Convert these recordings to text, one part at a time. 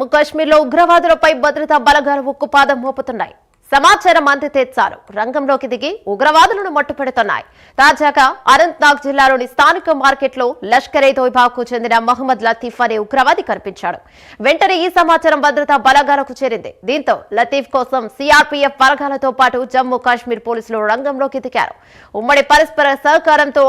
జమ్మూ కాశ్మీర్లో ఉగ్రవాదులపై భద్రతా బలగాలు ఉక్కుపాదం మోపుతున్నాయి. సమాచారం అందితే చాలు. రంగంలోకి దిగి ఉగ్రవాదులను మట్టుపెడుతున్నాయి. తాజాగా అనంతనాగ్ జిల్లాలోని స్థానిక మార్కెట్లో లష్కర్ ఏ తోయిబాకు చెందిన మహమ్మద్ లతీఫ్ అనే ఉగ్రవాది కనిపించాడు. వెంటనే ఈ సమాచారం భద్రతా బలగాలకు చేరింది. దీంతో లతీఫ్ కోసం సిఆర్పీఎఫ్ బలగాలతో పాటు జమ్మూ కాశ్మీర్ పోలీసులు రంగంలోకి దిగారు. ఉమ్మడి పరస్పర సహకారంతో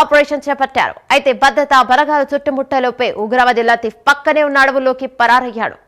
ఆపరేషన్ చేపట్టారు. అయితే భద్రతా బలగాలు చుట్టుముట్టలోపే ఉగ్రవాది లతీఫ్ పక్కనే ఉన్న అడవుల్లోకి పరారయ్యాడు.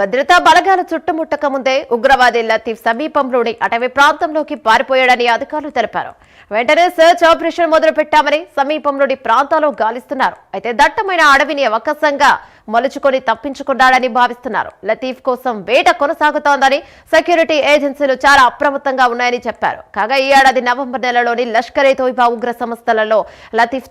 భద్రతా బలగాలు చుట్టుముట్టక ముందే ఉగ్రవాది లతీఫ్ సమీపంలోని అటవీ ప్రాంతంలోకి పారిపోయాడని అధికారులు తెలిపారు. వెంటనే సెర్చ్ ఆపరేషన్ మొదలుపెట్టామని సమీపంలోని ప్రాంతాల్లో గాలిస్తున్నారు. అయితే దట్టమైన అడవిని అవకాశంగా మలుచుకొని తప్పించుకున్నాడని భావిస్తున్నారు. లతీఫ్ కోసం వేట కొనసాగుతోందని సెక్యూరిటీ ఏజెన్సీలు చాలా అప్రమత్తంగా ఉన్నాయని చెప్పారు. కాగా ఈ ఏడాది నవంబర్ నెలలోని లష్కర్ ఏ తోయిబా ఉగ్ర సంస్థలలో లతీఫ్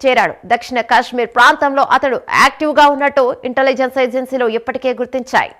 చేరాడు. దక్షిణ కాశ్మీర్ ప్రాంతంలో అతడు యాక్టివ్గా ఉన్నట్టు ఇంటెలిజెన్స్ ఏజెన్సీలు ఇప్పటికే గుర్తించాయి.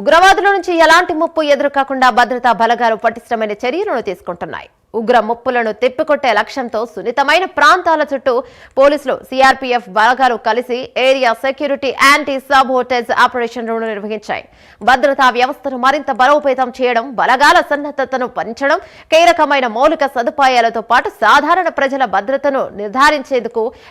ఉగ్రవాదుల నుంచి ఎలాంటి ముప్పు ఎదురుకాకుండా భద్రతా బలగాలు పటిష్టమైన చర్యలను తీసుకుంటున్నాయి. ఉగ్ర ముప్పులను తిప్పికొట్టే లక్ష్యంతో సున్నితమైన ప్రాంతాల చుట్టూ పోలీసులు సిఆర్పీఎఫ్ బలగాలు కలిసి ఏరియా సెక్యూరిటీ యాంటీ సబోటేజ్ ఆపరేషన్లను నిర్వహించాయి. భద్రతా వ్యవస్థను మరింత బలోపేతం చేయడం బలగాల సన్నద్ధతను పంచడం కీలకమైన మౌలిక సదుపాయాలతో పాటు సాధారణ ప్రజల భద్రతను నిర్ధారించేందుకు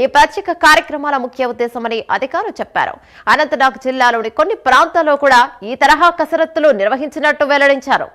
ఈ ప్రత్యేక కార్యక్రమాల ముఖ్య ఉద్దేశమని అధికారులు చెప్పారు. అనంతనాగ్ జిల్లాలోని కొన్ని ప్రాంతాల్లో కూడా ఈ తరహా కసరత్తులు నిర్వహించినట్టు వెల్లడించారు.